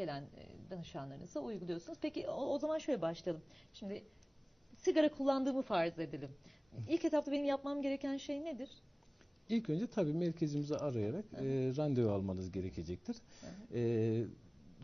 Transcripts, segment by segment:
gelen e, danışanlarınıza uyguluyorsunuz. Peki o, o zaman şöyle başlayalım. Şimdi sigara kullandığımı farz edelim. İlk etapta benim yapmam gereken şey nedir? İlk önce tabii merkezimizi arayarak Hı. e, randevu almanız gerekecektir. Hı. E,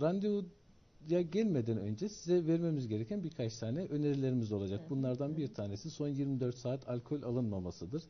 randevuya gelmeden önce size vermemiz gereken birkaç tane önerilerimiz olacak. Bunlardan bir tanesi son 24 saat alkol alınmamasıdır.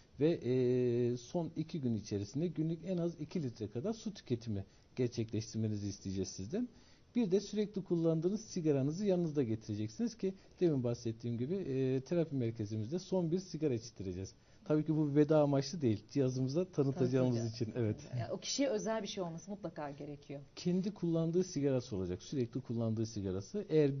Ve e, son 2 gün içerisinde günlük en az 2 litre kadar su tüketimi gerçekleştirmenizi isteyeceğiz sizden. Bir de sürekli kullandığınız sigaranızı yanınızda getireceksiniz ki demin bahsettiğim gibi e, terapi merkezimizde son bir sigara içtireceğiz. Tabii ki bu veda amaçlı değil. Cihazımıza tanıtacağımız için. Evet. Yani o kişiye özel bir şey olması mutlaka gerekiyor. Kendi kullandığı sigarası olacak. Sürekli kullandığı sigarası. Eğer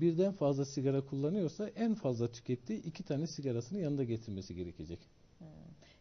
birden fazla sigara kullanıyorsa en fazla tükettiği iki tane sigarasını yanında getirmesi gerekecek.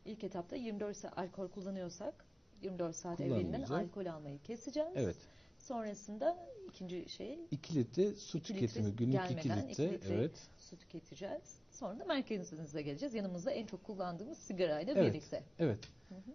İlk etapta 24 saat alkol kullanıyorsak 24 saat evvelinden alkol almayı keseceğiz. Evet. Sonrasında ikinci şey 2 litre su İki tüketimi. litre Günlük 2 gelmeden litre. iki litre Evet. su tüketeceğiz. Sonra da merkezinize geleceğiz. Yanımızda en çok kullandığımız sigarayla Evet. birlikte. Evet. Hı hı.